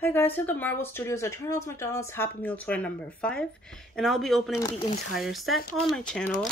Hi guys, here the Marvel Studios Eternals McDonald's Happy Meal toy number 5 and I'll be opening the entire set on my channel.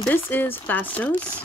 This is Phastos.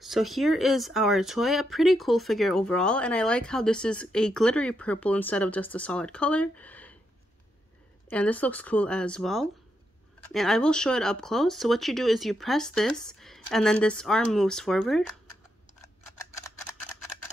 So here is our toy, a pretty cool figure overall and I like how this is a glittery purple instead of just a solid color and this looks cool as well. And I will show it up close. So what you do is you press this and then this arm moves forward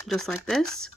just like this.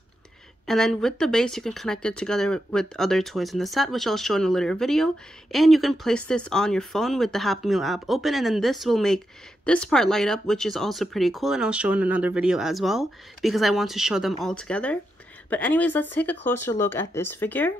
And then with the base you can connect it together with other toys in the set which I'll show in a later video. And you can place this on your phone with the Happy Meal app open and then this will make this part light up which is also pretty cool and I'll show in another video as well because I want to show them all together. But anyways let's take a closer look at this figure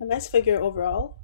a nice figure overall.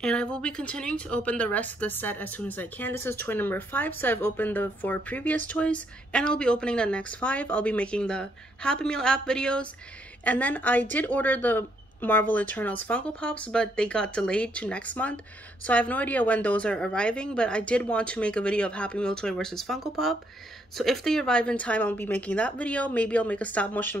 And I will be continuing to open the rest of the set as soon as I can. This is toy number 5, so I've opened the four previous toys. And I'll be opening the next 5. I'll be making the Happy Meal app videos. And then I did order the Marvel Eternals Funko Pops, but they got delayed to next month. So I have no idea when those are arriving, but I did want to make a video of Happy Meal Toy versus Funko Pop. So if they arrive in time, I'll be making that video. Maybe I'll make a stop motion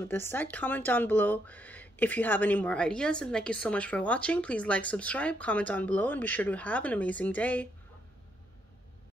with this set. Comment down below if you have any more ideas and thank you so much for watching please like subscribe comment down below and be sure to have an amazing day